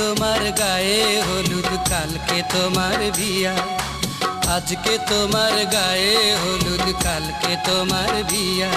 তোমার গায়ে হলুদ, কালকে তোমার বিয়া। আজকে তোমার গায়ে হলুদ, কালকে তোমার বিয়া।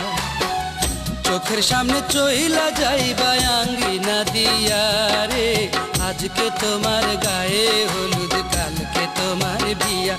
চোখের সামনে চইলা যাইবা আঙ্গিনা দিয়া রে। আজকে তোমার গায়ে হলুদ, কালকে তোমার বিয়া।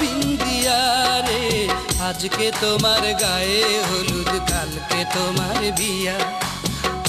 বিন্দিয়া রে। আজকে তোমার গায়ে হলুদ, কালকে তোমার বিয়া।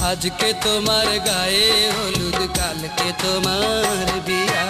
আজকে তোমার গায়ে হলুদ কালকে তোমার বিয়া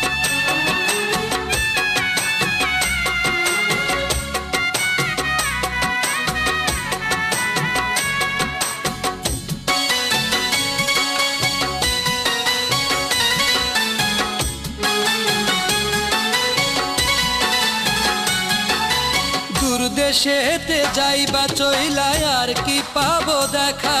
দেশেতে যাইবা চইলাই আর কি পাবো দেখা?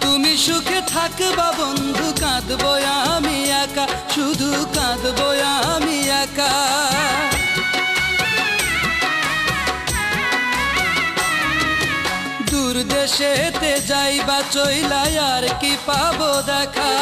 তুমি সুখে থাকবা বন্ধু কাঁদবো আমি একা। শুধু কাঁদবো আমি একা। দূর দেশেতে যাইবা চইলাই আর কি পাবো দেখা?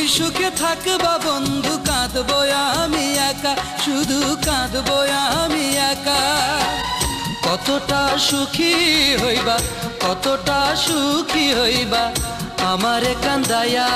তুমি সুখে থাকবা বন্ধু, কাঁদবো আমি একা। শুধু কাঁদবো আমি একা। কতটা সুখী হইবা, কতটা সুখী হইবা। আমারে কান্দায়া,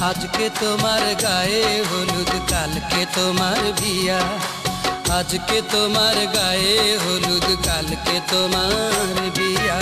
আজকে তোমার গায়ে হলুদ, কালকে তোমার বিয়া। আজকে তোমার গায়ে হলুদ, কালকে তোমার বিয়া।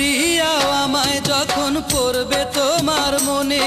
করিয়াও আমায় যখন পড়বে তোমার মনে।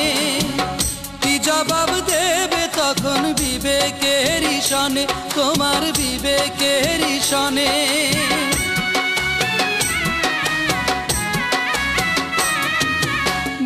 কি জবাব দেবে তখন বিবেকের সনে তোমার বিবেকের সনে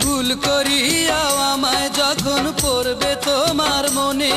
ভুল করিয়াও আমায় যখন পড়বে তোমার মনে।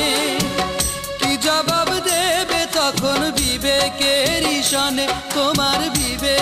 কি জবাব দেবে তখন বিবেকের সনে তোমার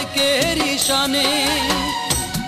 বিবেকের সনে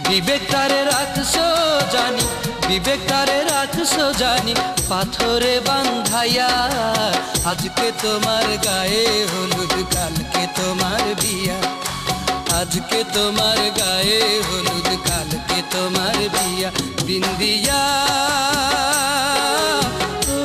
বিবেক তারে রাখছো জানি বিবেক তারে রাখছো জানি পাথরে বান্ধাইয়া আজকে তোমার গায়ে হলুদ কালকে তোমার বিয়া আজকে তোমার গায়ে হলুদ কালকে তোমার বিয়া বিন্দিয়া ও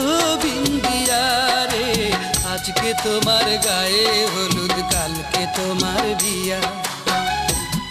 রে আজকে তোমার গায়ে হলুদ কালকে তোমার বিয়া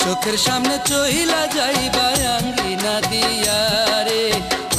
চোখের সামনে চহিলা যাইবা আঙ্গিনা দিয়া রে।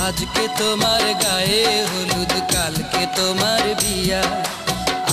আজকে তোমার গায়ে হলুদ, কালকে তোমার বিয়া।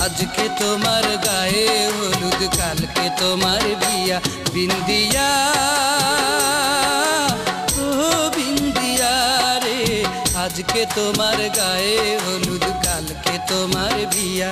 আজকে তোমার গায়ে হলুদ, কালকে তোমার বিয়া। বিন্দিয়া ও বিন্দিয়া রে। আজকে তোমার গায়ে হলুদ, কালকে তোমার বিয়া।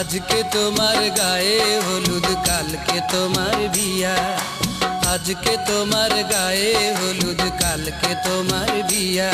আজকে তোমার গায়ে হলুদ, কালকে তোমার বিয়া। আজকে তোমার গায়ে হলুদ, কালকে তোমার বিয়া।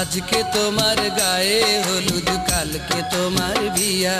আজকে তোমার গায়ে হলুদ, কালকে তোমার বিয়া।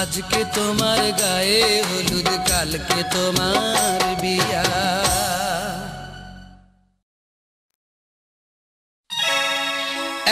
আজকে তোমার গায়ে হলুদ, কালকে তোমার বিয়া।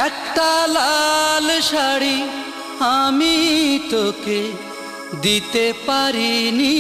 একটা লাল শাড়ি আমি তোকে দিতে পারিনি।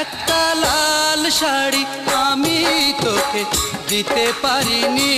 একটা লাল শাড়ি আমি তোকে দিতে পারিনি।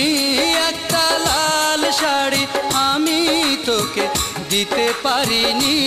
একটা লাল শাড়ি আমি তোকে দিতে পারিনি।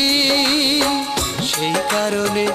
সেই কারণে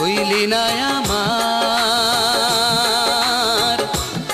হইলি না আমার।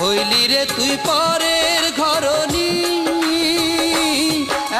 হইলি রে তুই পরের ঘরনি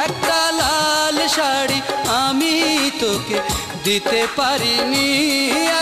একটা লাল শাড়ি আমি তোকে দিতে পারিনি।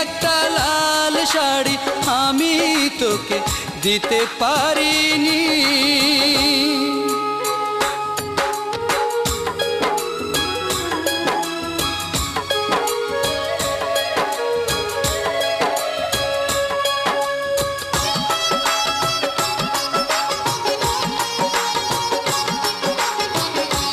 একটা লাল শাড়ি আমি তোকে দিতে পারিনি।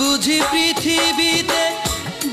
বুঝি পৃথিবীতে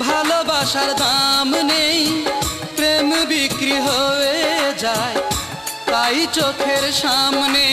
ভালোবাসার দাম নেই, প্রেম বিক্রি হয়ে যায়, তাই চোখের সামনে।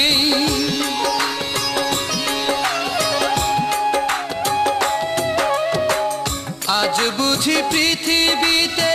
আজ বুঝি পৃথিবীতে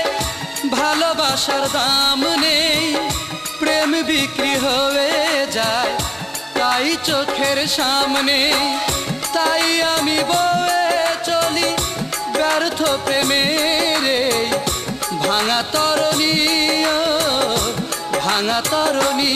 ভালোবাসার দাম নেই, প্রেম বিক্রি হয়ে যায়, তাই চোখের সামনে। তাই আমি বয়ে চলি ব্যর্থ প্রেমের। ভাঙা তরণী ভাঙা তরণী,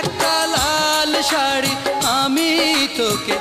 একটা লাল শাড়ি আমি তোকে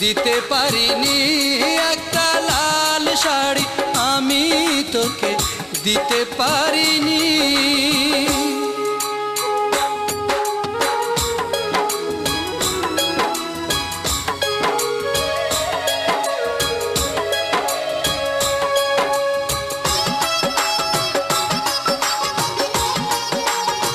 দিতে পারিনি। একটা লাল শাড়ি আমি তোকে দিতে পারিনি।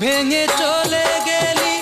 ভেঙে চলে গেলি,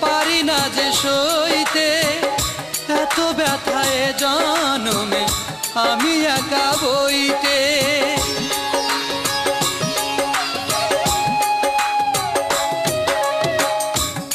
পারি না যে সইতে। এত ব্যথায় জনমে আমি একা বইতে।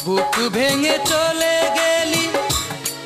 বুক ভেঙে চলে গেলি,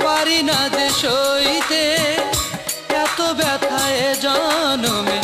পারি না যে সইতে। এত ব্যথায় জনমে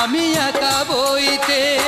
আমি একা বইতে।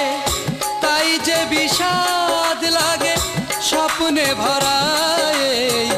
স্বপ্নে ভরা এই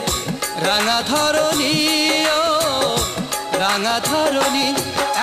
রাঙা ধরণী রাঙা ধরণী,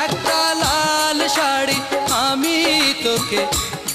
একটা লাল শাড়ি আমি তোকে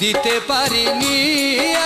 দিতে পারিনি।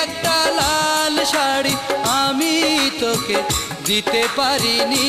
একটা লাল শাড়ি আমি তোকে দিতে পারিনি।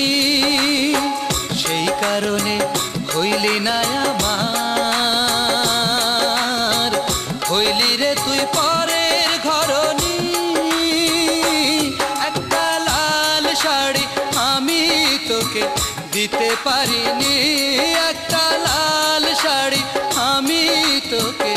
সেই কারণে হইলি না আমার পারিনি একটা লাল শাড়ি আমি তোকে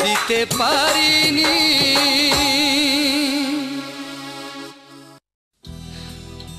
দিতে পারিনি।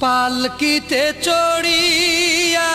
পালকিতে চড়িয়া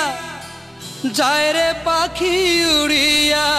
যায় রে পাখি উড়িয়া।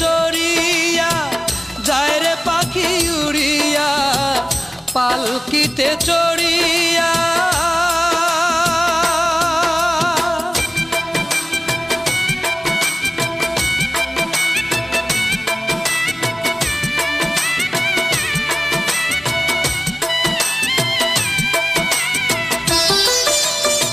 চড়িয়া যায় রে পাখি উড়িয়া পালকিতে চড়িয়া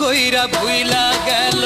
কইরা ভুইলা গেল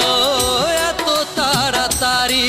এত তাড়াতাড়ি।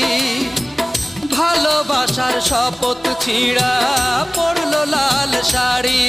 ভালোবাসার শপথ ছিঁড়া পড়ল লাল শাড়ি।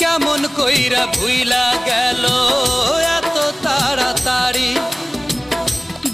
কেমন কইরা ভুইলা গেল এত তাড়াতাড়ি।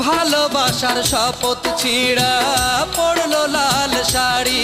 ভালোবাসার শপথ ছিঁড়া পড়ল লাল শাড়ি।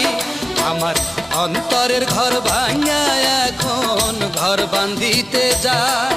আমার অন্তরের ঘর ভাঙা এখন ঘর বান্ধিতে যায়।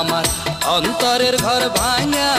আমার অন্তরের ঘর ভাঙা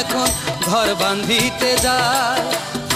এখন ঘর বান্ধিতে যায়।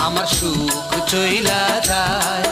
আমার সুখ চইলা যায়,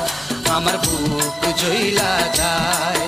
আমার বুক চইলা যায়,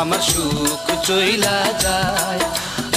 আমার সুখ চইলা যায়,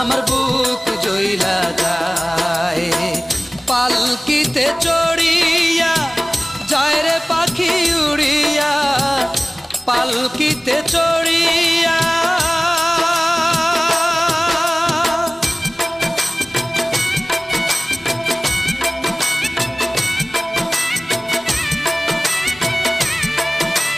আমার বুক চইলা যায়। পালকিতে চড়িয়া পাখি উড়িয়া পালকিতে চড়িয়া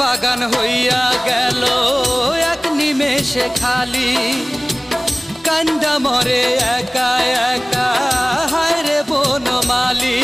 বাগান হইয়া গেল, এক নিমেষে খালি। কান্দা মরে একা একা, হায় রে বনমালি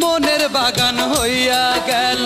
মনের বাগান হইয়া গেল,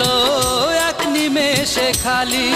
এক নিমেষে খালি।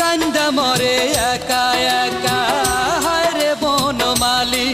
কান্দা মরে একা একা, হায় রে বনমালি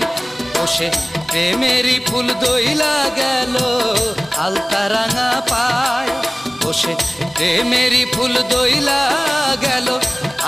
বসে প্রেমেরই ফুল দইলা গেল আলতা রাঙা পায় বসে। প্রেমেরই ফুল দইলা গেল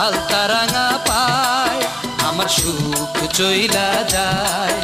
আলতা রাঙা পায়। আমার সুখ চইলা যায়,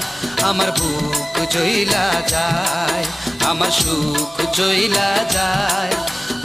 আমার বুক চইলা যায়, আমার সুখ চইলা যায়,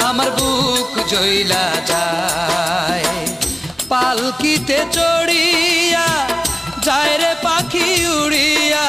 আমার বুক চইলা যায়। পালকিতে চড়িয়া যায় রে পাখি উড়িয়া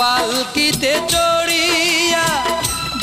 পালকিতে চড়িয়া,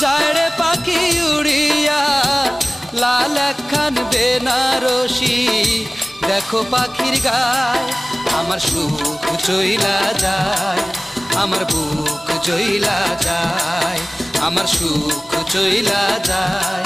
যায় পাখি উড়িয়া। লাল একখান বেনারসি, দেখো পাখির গায়, আমার সুখ চইলা যায়, আমার বুক চইলা যায়, আমার সুখ চইলা যায়,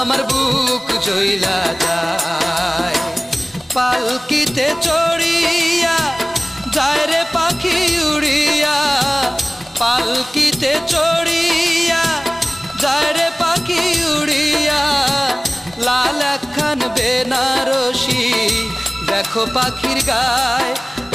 আমার বুক চইলা যায়। পালকিতে চড়িয়া যায় পাখি উড়িয়া? পালকিতে চড়িয়া যায় রে পাখি উড়িয়া। লাল একখান বেনারসি, দেখো পাখির গায়।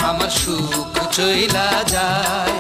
আমার সুখ চইলা যায়,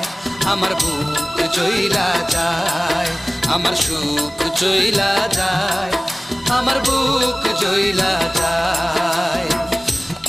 আমার বুক চইলা যায়, আমার সুখ চইলা যায়, আমার বুক চইলা যায়।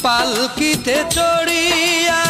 পালকিতে চড়িয়া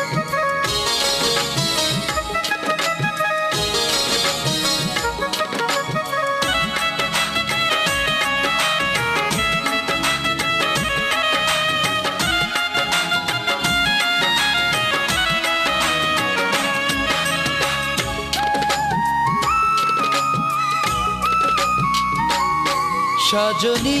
সজনী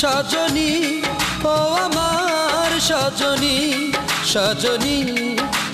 সজনী, ও আমার সজনী সজনী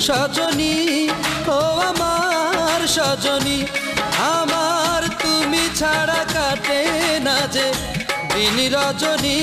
সজনী, ও আমার সজনী। আমার তুমি ছাড়া কাটে না যে দিন রজনী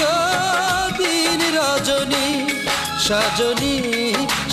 গো, দিন রজনী। সজনী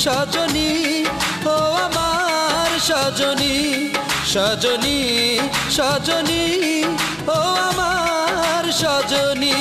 সজনী, ও আমার সজনী। সজনী সজনী, ও আমার সজনী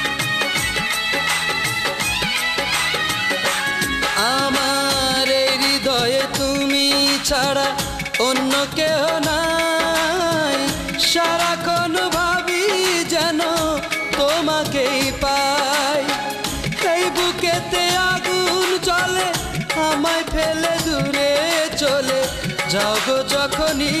যখনই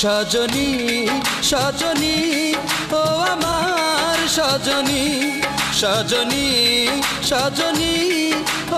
সজনী সজনী ও আমার সজনী সজনী সজনী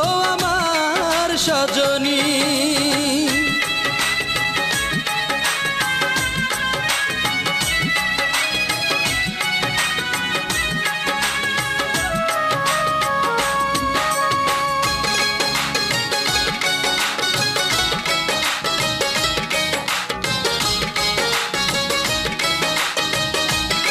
ও আমার সজনী।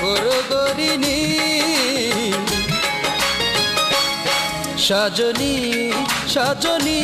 করো গরিনী। সজনী সজনী,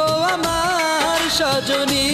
ও আমার সজনী।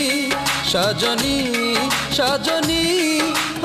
সজনী সজনী,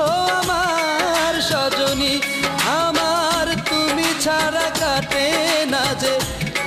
ও আমার সজনী। আমার তুমি ছাড়া কাটে না যে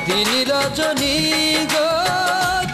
দিন রজনী গো,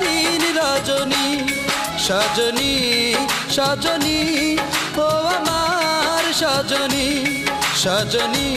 দিন রজনী। সজনী সজনী ও আমার সজনী সজনী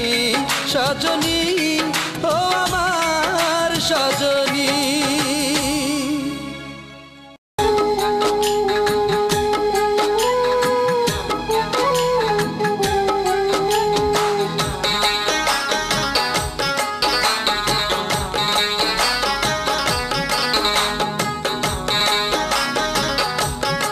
সজনী ও আমার সজনী।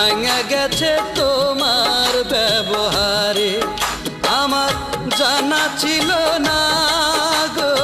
ভাঙা গেছে তোমার ব্যবহারে। আমার জানা ছিল না গো।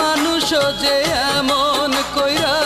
মানুষ যে এমন কইরা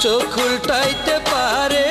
চোখ উল্টাইতে পারে,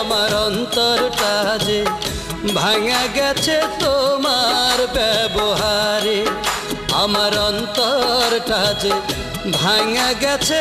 আমার অন্তরটা যে ভাঙা গেছে তোমার ব্যবহারে। আমার অন্তরটা যে ভাঙা গেছে।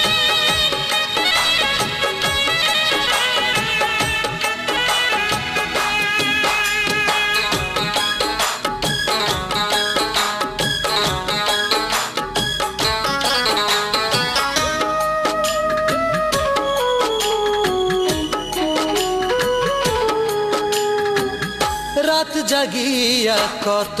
জাগিয়া কত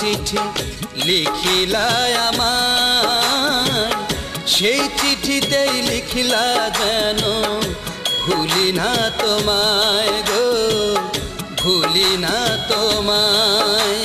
চিঠি লিখিলায় আমায়। সেই চিঠিতেই লিখিলা যেন, ভুলি না তোমায় গো, ভুলি না তোমায়।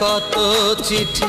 কত চিঠি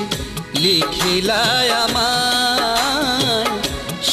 লিখিলায় আমায়।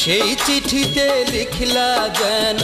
সেই চিঠিতে লিখলা যেন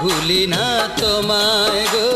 ভুলি না তোমায় গো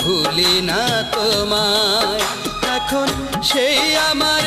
ভুলি না তোমায়। এখন সেই আমার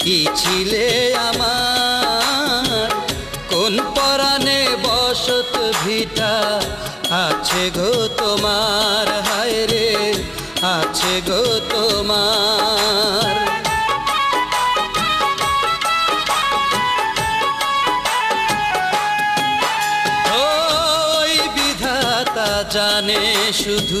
জানে শুধু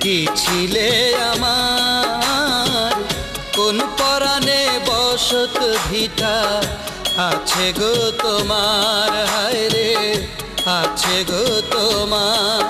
কি ছিলে আমার? কোন পরাণে বসত ভিটা আছে গো তোমার? হায় রে, আছে গো তোমার।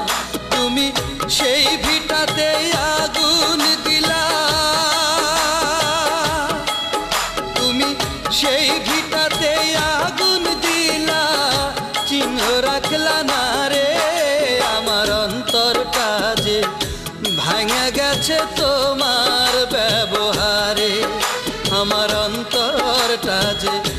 তুমি সেই ভিটাতে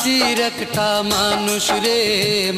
মাটির একটা মানুষ রে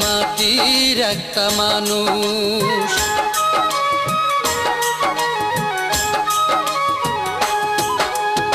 মাটির একটা মানুষ।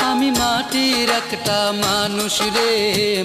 আমি মাটির একটা মানুষ রে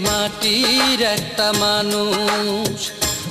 মাটির একটা মানুষ।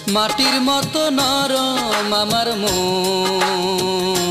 মাটির মতো নরম আমার মন।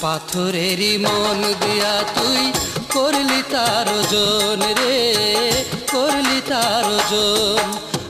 পাথরেরই মন দিয়া তুই করলি তার ওজন রে করলি তার ওজন?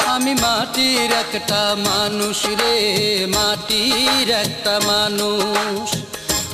আমি মাটির একটা মানুষ রে, মাটির একটা মানুষ।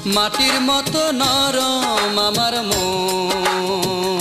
মাটির মতো নরম আমার মন।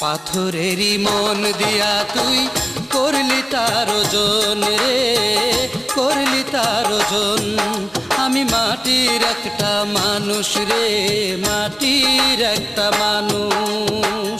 পাথরেরই মন দিয়া তুই করলি তার ওজন রে, করলি তার ওজন। আমি মাটির একটা মানুষ রে, মাটির একটা মানুষ।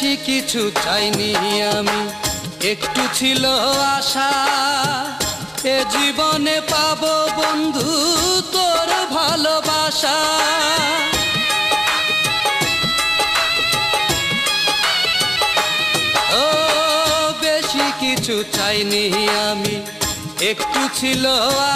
বেশি কিছু চাইনি আমি। একটু ছিল আশা, এ জীবনে পাব বন্ধু তোর ভালোবাসা। ও, বেশি কিছু চাইনি আমি। একটু ছিল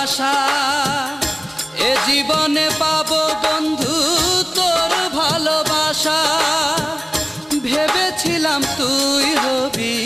আশা, এ জীবনে পাব বন্ধু তোর ভালোবাসা। ভেবেছিলাম তুই হবি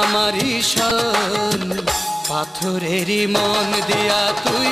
আমার ঈশন। পাথরেরই মন দিয়া তুই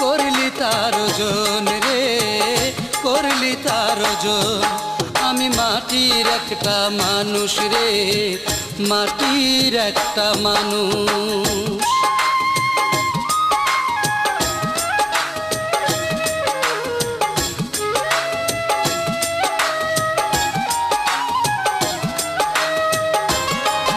করলি তার ওজন রে, করলি তার ওজন। আমি মাটির একটা মানুষ রে, মাটির একটা মানুষ।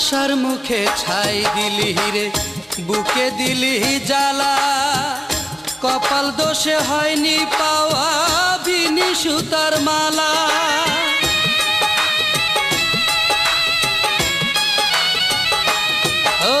আশার মুখে ছাই দিলি রে, বুকে দিলি জ্বালা। কপাল দোষে হয়নি পাওয়া বিনি সুতার মালা। ও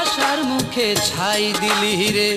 আশার মুখে ছাই দিলি রে,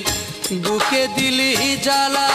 বুকে দিলি জ্বালা।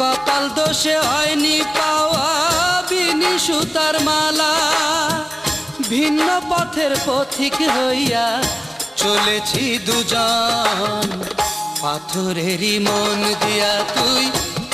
কপাল দোষে হয়নি পাওয়া বিনি সুতার মালা। ভিন্ন পথের পথিক হইয়া চলেছি দুজন। পাথরেরই মন দিয়া তুই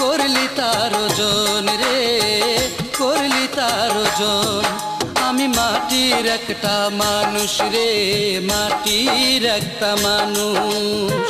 করলি তার ওজন রে, করলি তার ওজন। আমি মাটির একটা মানুষ রে, মাটির একটা মানুষ।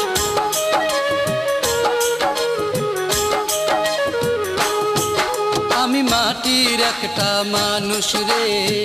একটা মানুষ রে,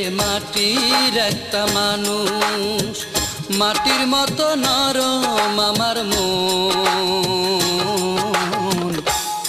মাটির একটা মানুষ। মাটির মতো নরম আমার মন।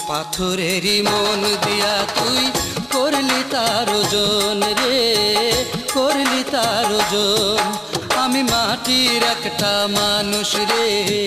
পাথরেরই মন দিয়া তুই করলি তার ওজন রে, করলি তার ওজন। আমি মাটির একটা মানুষ রে,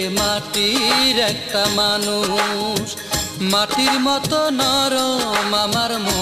মাটির একটা মানুষ। মাটির মতো নরম আমার মন।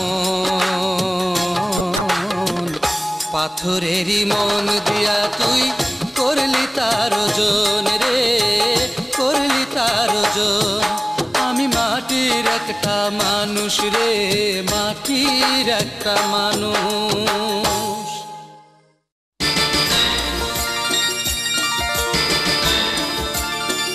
পাথরেরই মন দিয়া তুই করলি তার ওজন রে, করলি তার ওজন। আমি মাটির একটা মানুষ রে, মাটির একটা মানুষ।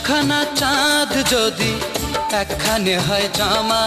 একশোখানা চাঁদ যদি একখানে হয় জামা,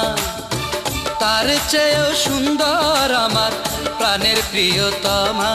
তার চেয়েও সুন্দর আমার প্রাণের প্রিয়তমা।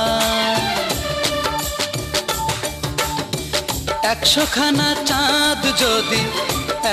একশোখানা চাঁদ যদি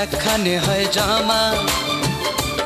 একখানে হয় জামা,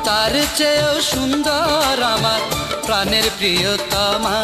তার চেয়েও সুন্দর আমার প্রাণের প্রিয়তমা।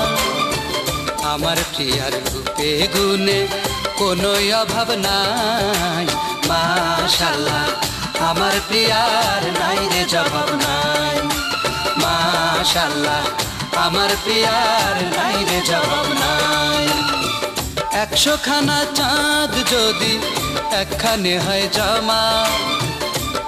আমার প্রিয়ার রূপে গুণে কোনো অভাব নাই। মাশাল্লাহ আমার প্রিয়ার নাই রে জবাব নাই। মাশাল্লাহ আমার প্রিয়ার নাই রে জবাব নাই। একশো খানা চাঁদ যদি একখানে হয় জমা,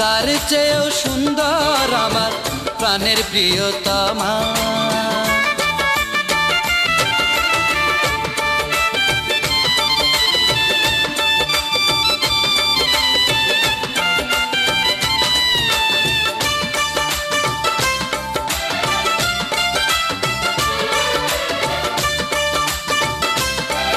তার চেয়েও সুন্দর আমার প্রাণের প্রিয়তমা।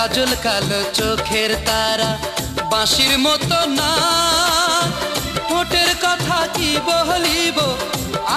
কাজল কালো চোখের তারা, বাঁশির মতো না। ঠোঁটের কথা কি বলিব,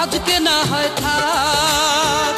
আজকে না হয় থাক।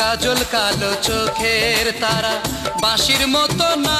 কাজল কালো চোখের তারা, বাঁশির মতো না।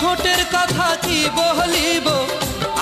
ঠোঁটের কথা কি বলিব,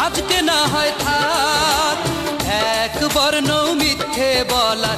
আজকে না হয় থাক। এক বর্ণ মিথ্যে বলা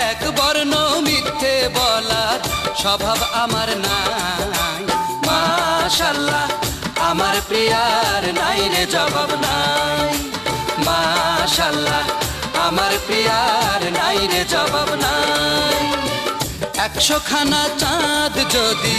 এক বর্ণ মিথ্যে বলা স্বভাব আমার নাই। মাশাল্লাহ, আমার প্রিয়ার নাই রে, জবাব নাই। মাশাল্লাহ, আমার প্রিয়ার নাই রে, জবাব নাই। একশো খানা চাঁদ যদি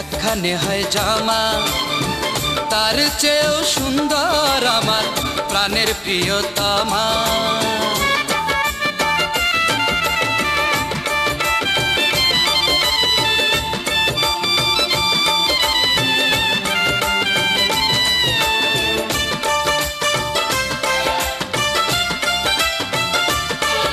একখানে হয় জামা তার চেয়েও সুন্দর আমার প্রাণের প্রিয়তমা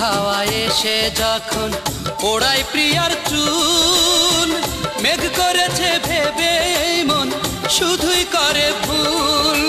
হাওয়ায় এসে যখন ওড়াই প্রিয়ার চুল, মেঘ করেছে ভেবে মন, শুধুই করে ভুল।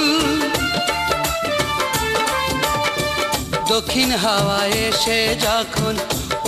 দক্ষিণ হাওয়ায় এসে যখন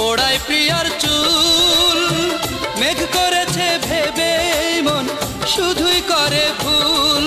ওড়াই প্রিয়ার চুল, মেঘ করেছে ভেবে মন, শুধুই করে ভুল।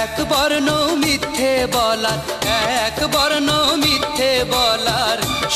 এক বর্ণ মিথ্যে বলার, এক বর্ণ মিথ্যে বলার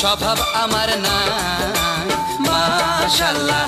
স্বভাব আমার নাই মাশাল্লাহ,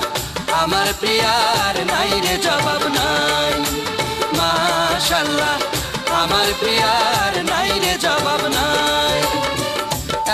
আমার প্রিয়ার নাই রে জবাব নাই। মাশাল্লাহ, আমার প্রিয়ার নাই রে জবাব নাই।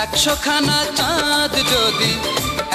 একশো খানা চাঁদ যদি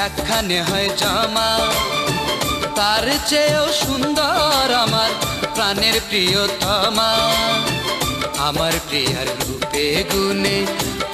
একখানে হয় জামা, তার চেয়েও সুন্দর আমার প্রাণের প্রিয় প্রিয়তমা। আমার প্রিয়ার রূপে গুণে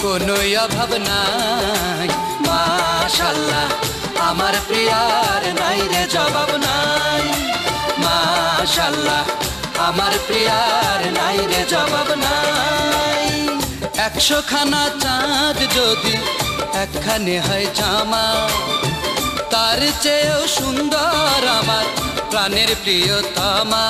কোনো অভাব নাই। মাশাল্লাহ আমার প্রিয়ার নাই রে, জবাব নাই। মাশাল্লাহ আমার প্রিয়ার নাই রে, জবাব নাই। একশো খানা চাঁদ যদি একখানে হয় জামা, তার চেয়েও সুন্দর আমার প্রাণের প্রিয়তমা।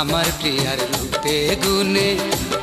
আমার প্রিয়ার রূপে গুণে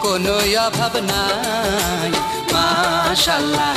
কোনো অভাব নাই। মাশাল্লাহ,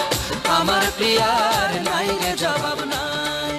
আমার প্রিয়ার নাই রে, জবাব নাই।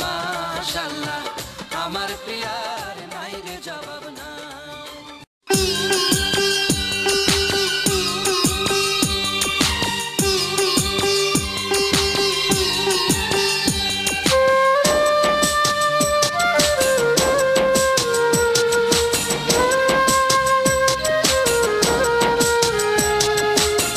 মাশাল্লাহ, আমার প্রিয়ার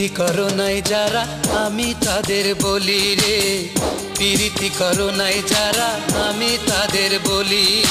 পিরিতি করো নাই যারা, আমি তাদের বলি রে। পিরিতি করো নাই যারা, আমি তাদের বলি।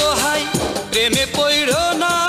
দোহাই, প্রেমে পইড় না।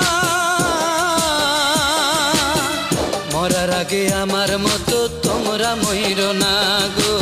মরার আগে আমার মতো তোমরা ময়ূর না গো।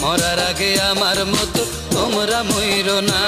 মরার আগে আমার মতো তোমরা ময়ূর না।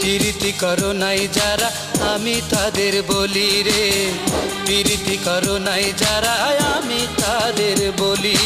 প্রীতি করো নাই যারা আমি তাদের বলি রে। প্রীতি করো নাই যারা আমি তাদের বলি।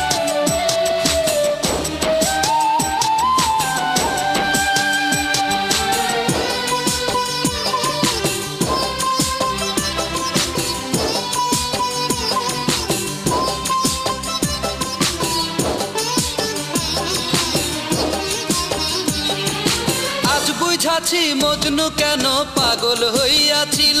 মজনু কেন পাগল হইয়াছিল?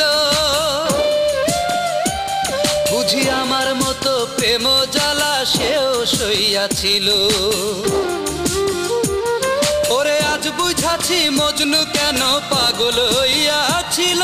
বুঝি আমার মতো প্রেম জ্বালা সেও সইয়াছিল। ওরে, আজ বুঝাছি মজনু কেন পাগল হইয়াছিল?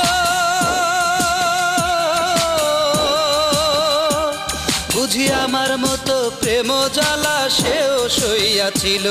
বুঝি আমার মতো প্রেম জ্বালা সেও সইয়াছিল।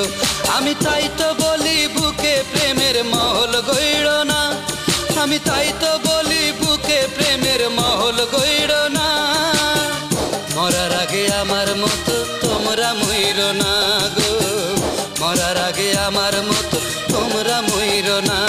আমি তাই তো বলি বুকে প্রেমের মহল গইড় না তাই তো বলি, বুকে প্রেমের মহল গইড় না। মরার আগে আমার মতো তোমরা ময়ূর না গো। মরার আগে আমার মতো তোমরা ময়ূর না।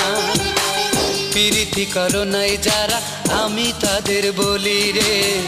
প্রীতি করো নাই যারা, আমি তাদের বলি রে।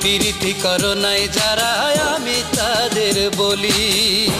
প্রীতি করো নাই যারা, আমি তাদের বলি।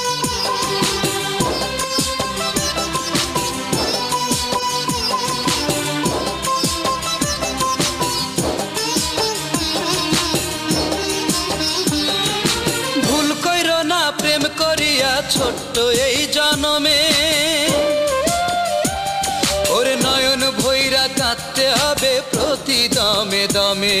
দমে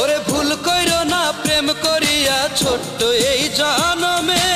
ওরে ভুল কইর না, প্রেম করিয়া ছোট্ট এই জনমে।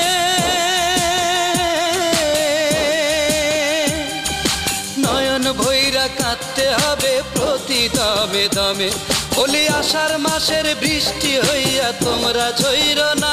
নয়ন ভৈরা কাঁদতে হবে প্রতি দমে দমে। বলি আষাঢ় মাসের বৃষ্টি হইয়া তোমরা ঝইর না।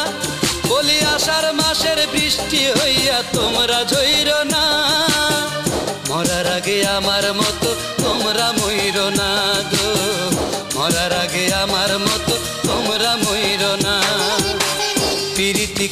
বলি আষাঢ় মাসের বৃষ্টি হইয়া তোমরা ঝইর না। মরার আগে আমার মতো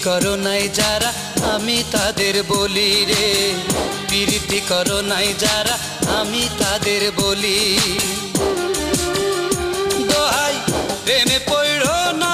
করো নাই যারা, আমি তাদের বলি রে। প্রীতি করো নাই যারা, আমি তাদের বলি। দোহাই, প্রেমে পড়ো না।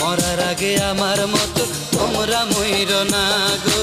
মরার আগে আমার মতো তোমরা ময়ূর না গো।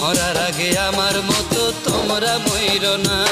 মরার আগে আমার মতো তোমরা ময়ূর না।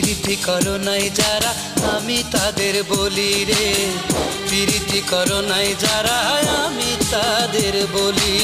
প্রীতি করো নাই যারা, আমি তাদের বলি রে। প্রীতি করো নাই যারা, আমি তাদের বলি।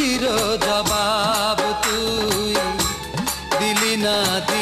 ছিল জবাব তুই দিলি दलीना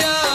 yeah.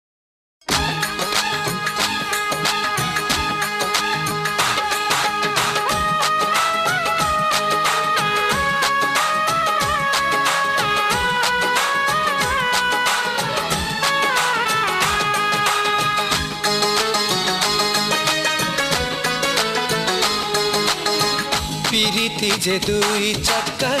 যে দুই চাক্কার,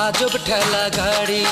আজব ঠেলা গাড়ি।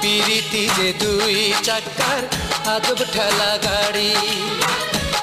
পিরিতি যে দুই চাক্কার, আজব ঠেলা গাড়ি।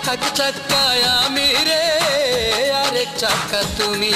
এক চাক্কায় আমি রে, আরেক চাক্কা তুমি।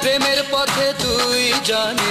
প্রেমের পথে দুই জনে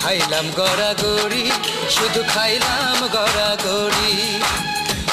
খাইলাম গড়াগড়ি, শুধু খাইলাম গড়াগড়ি।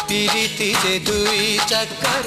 পিরিতি যে দুই চাক্কার,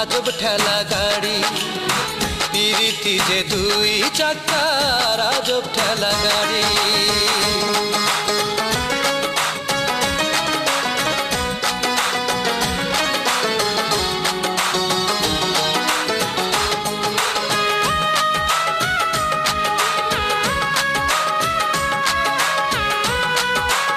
আজব ঠেলা গাড়ি। পিরিতি যে দুই চাক্কার আজব ঠেলা গাড়ি।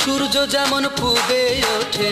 সূর্য যেমন পূবে ওঠে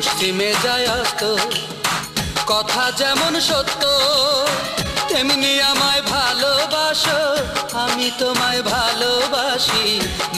পশ্চিমে যায় অস্ত কথা যেমন সত্য, তেমনি আমায় ভালোবাসো। আমি তোমায় ভালোবাসি,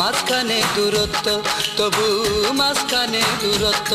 মাঝখানে দূরত্ব, তবু মাঝখানে দূরত্ব।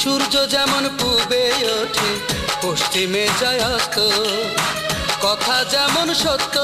সূর্য যেমন পূবে ওঠে পশ্চিমে যায় অস্ত কথা যেমন সত্য,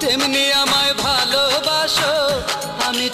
তেমনি আমায় ভালোবাসো।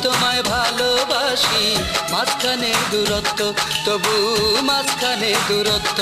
তোমায় ভালোবাসি, মাঝখানে দূরত্ব, তবু মাঝখানে দূরত্ব।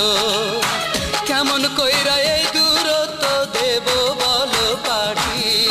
কেমন কইরা এই দূরত্ব দেব বলো পাঠি?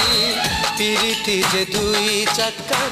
পিরিতি যে দুই চাক্কার,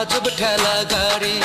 আজব ঠেলা গাড়ি।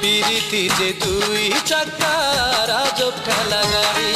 পিরিতি যে দুই চাক্কার, আজব ঠেলা গাড়ি।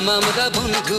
রইলাম আমরা বন্ধু।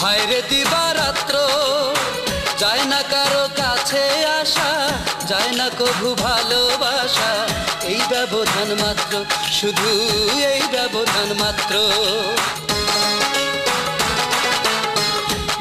হায় রে দিবারাত্র, যায় না কারও কাছে আসা যায় না কভু ভালোবাসা। এই ব্যবধান মাত্র, শুধু এই ব্যবধান মাত্র।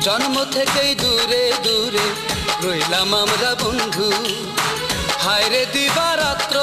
জন্ম থেকেই দূরে দূরে রইলাম আমরা বন্ধু। হায় রে দিবারাত্র,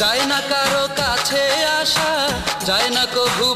যায় না কারও কাছে আসা যায় না কভু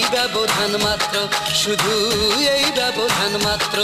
এই ব্যবধান মাত্র, শুধু এই ব্যবধান মাত্র।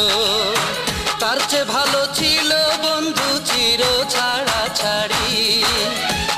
তার চেয়ে ভালো ছিল বন্ধু চির ছাড়া ছাড়ি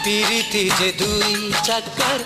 পিরিতি যে দুই চাক্কার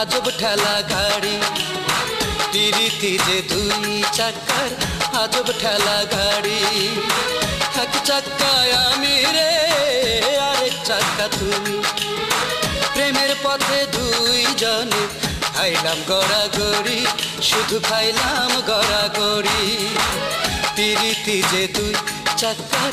আজব ঠেলা গাড়ি পিরিতি যে দুই চাক্কার আজব ঠেলা গাড়ি এক চাক্কায় আমি রে, আরেক চাক্কা তুমি। প্রেমের পথে দুই জনে খাইলাম গড়াগড়ি, শুধু খাইলাম গড়াগড়ি। পিরিতি যে দুই চাক্কার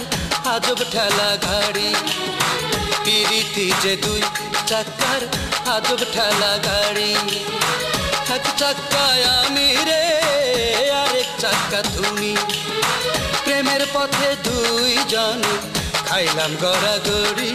আজব ঠেলা গাড়ি। পিরিতি যে দুই চাক্কার আজব ঠেলা গাড়ি। এক চাক্কায় আমি রে, আরেক চাক্কা তুমি। প্রেমের পথে দুই জন খাইলাম গড়াগড়ি,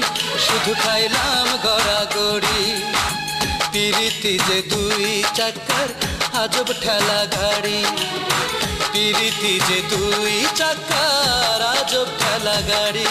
শুধু খাইলাম গড়া গড়াগড়ি। পিরিতি যে দুই চাক্কার আজব ঠেলা গাড়ি পিরিতি যে দুই চাক্কার আজব ঠেলা গাড়ি